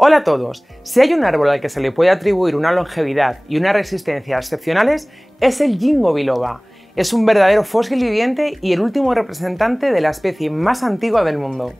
Hola a todos. Si hay un árbol al que se le puede atribuir una longevidad y una resistencia excepcionales, es el Ginkgo biloba. Es un verdadero fósil viviente y el último representante de la especie más antigua del mundo.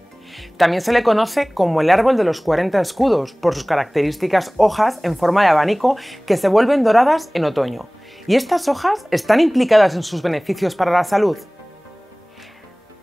También se le conoce como el árbol de los 40 escudos por sus características hojas en forma de abanico que se vuelven doradas en otoño. ¿Y estas hojas están implicadas en sus beneficios para la salud?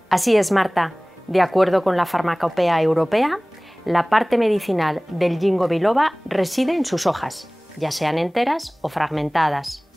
Así es, Marta. De acuerdo con la Farmacopea Europea, la parte medicinal del ginkgo biloba reside en sus hojas, ya sean enteras o fragmentadas.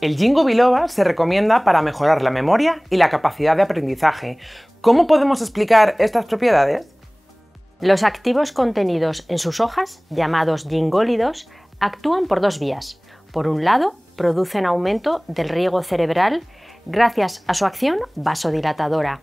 El ginkgo biloba se recomienda para mejorar la memoria y la capacidad de aprendizaje. ¿Cómo podemos explicar estas propiedades? Los activos contenidos en sus hojas, llamados gingólidos, actúan por dos vías. Por un lado, producen aumento del riego cerebral gracias a su acción vasodilatadora.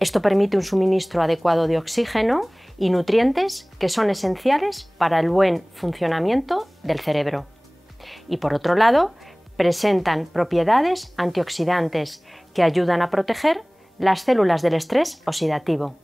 Esto permite un suministro adecuado de oxígeno y nutrientes que son esenciales para el buen funcionamiento del cerebro. Y por otro lado, presentan propiedades antioxidantes que ayudan a proteger las células del estrés oxidativo.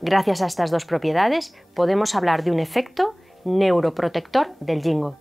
Gracias a estas dos propiedades podemos hablar de un efecto neuroprotector del jingo.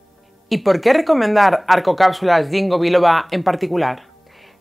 ¿Y por qué recomendar arcocápsulas jingo biloba en particular?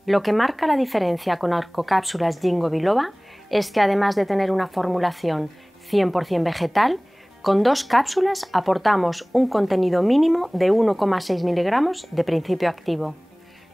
Lo que marca la diferencia con arcocápsulas jingo biloba es que además de tener una formulación 100% vegetal, con dos cápsulas aportamos un contenido mínimo de 1,6 miligramos de principio activo.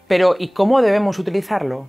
Pero ¿y cómo debemos utilizarlo?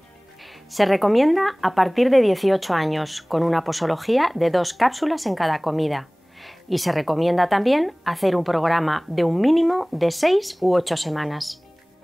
Se recomienda a partir de 18 años, con una posología de dos cápsulas en cada comida. Y se recomienda también hacer un programa de un mínimo de 6 u 8 semanas.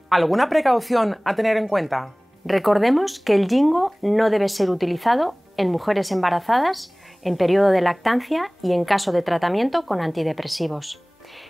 ¿Alguna precaución a tener en cuenta? Recordemos que el jingo no debe ser utilizado en mujeres embarazadas en periodo de lactancia y en caso de tratamiento con antidepresivos.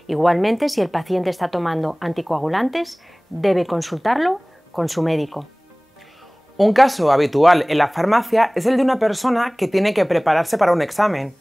Igualmente, si el paciente está tomando anticoagulantes, debe consultarlo con su médico. Un caso habitual en la farmacia es el de una persona que tiene que prepararse para un examen.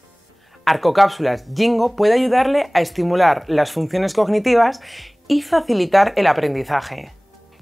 Arcocápsulas Jingo puede ayudarle a estimular las funciones cognitivas y facilitar el aprendizaje.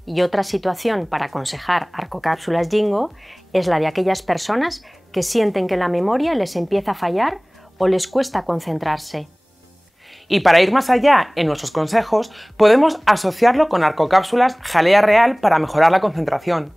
Y otra situación para aconsejar arcocápsulas Jingo es la de aquellas personas que sienten que la memoria les empieza a fallar o les cuesta concentrarse. Y para ir más allá en nuestros consejos, podemos asociarlo con arcocápsulas jalea real para mejorar la concentración.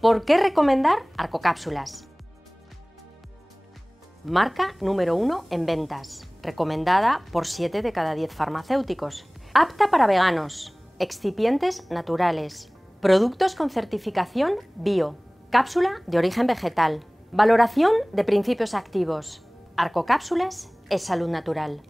¿Por qué recomendar arcocápsulas? Marca número 1 en ventas, recomendada por 7 de cada 10 farmacéuticos. Apta para veganos, excipientes naturales, productos con certificación bio, cápsula de origen vegetal, valoración de principios activos, arcocápsulas es salud natural.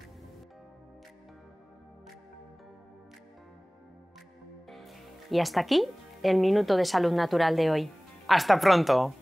Y hasta aquí el minuto de salud natural de hoy. Hasta pronto.